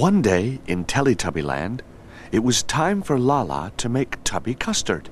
One day in Teletubbyland, it was time for Laa-Laa to make tubby custard.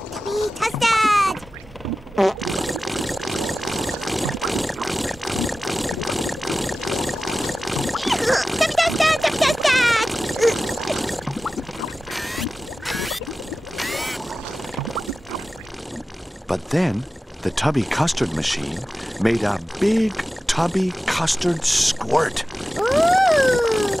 But then the tubby custard machine made a big tubby custard squirt. Ooh.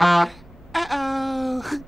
Uh-oh. Uh.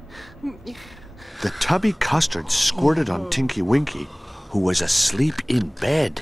The tubby custard squirted on Tinky Winky, who was asleep in bed.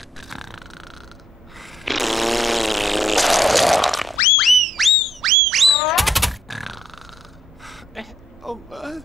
Oh, uh,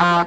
uh,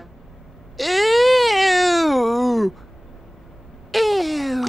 ew. Ew.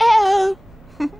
Uh-oh. Ew.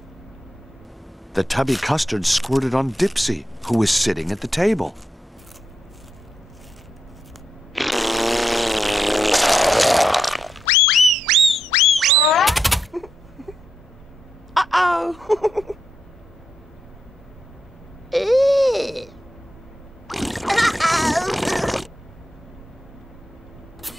The tubby custard squirted on Dipsy, who was sitting at the table. Uh-oh.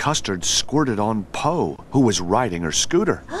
custard squirted on Po, who was riding her scooter.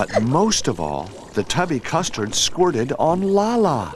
But most of all, the tubby custard squirted on Laa-Laa.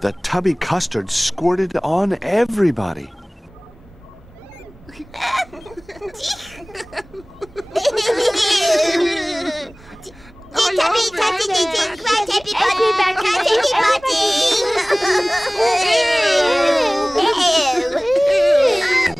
The tubby custard squirted on everybody.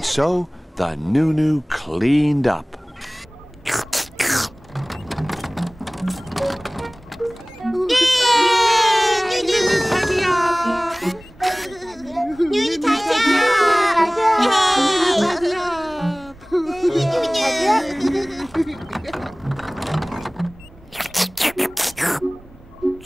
And so the Noo Noo cleaned up.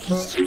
자자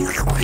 Nearly!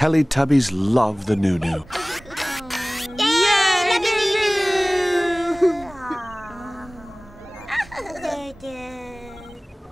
Teletubbies love the Noo Noo. Yay!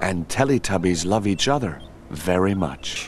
And Teletubbies love each other very much. Big hug!